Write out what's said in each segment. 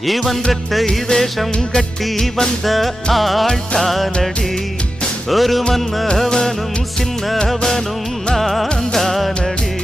இவன் ரெட்டை வேஷம் கட்டி வந்த ஆள் தானடி. ஒரு மன்னவனும் சின்னவனும் நான் தானடி.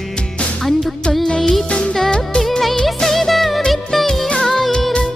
அன்பு தொல்லை தந்த பிள்ளை செய்த வித்தை ஆயிரம்.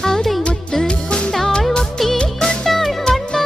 அதை ஒத்து கொண்டாள் ஒட்டி கொண்டாள் வண்ண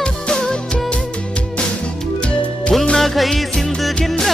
புன்னகை சிந்துகின்ற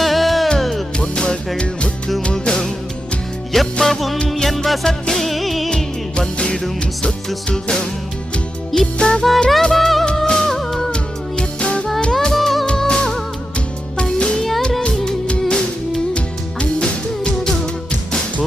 பொன்மகள் முத்துமுகம். எப்பவும் என் வசத்தில் வந்திடும் சொத்து சுகம். இப்ப வரவா? எப்ப வரவா? பள்ளி அறையில் அழுத்துறவா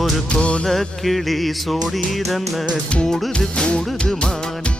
ஒரு கோல கிளி சோடிதன்ன கூடுது கூடுது மான்.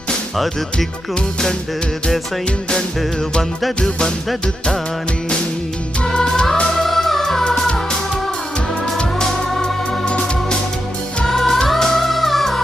அது திக்கும் கண்டு திசையும் கண்டு வந்தது வந்தது தானே.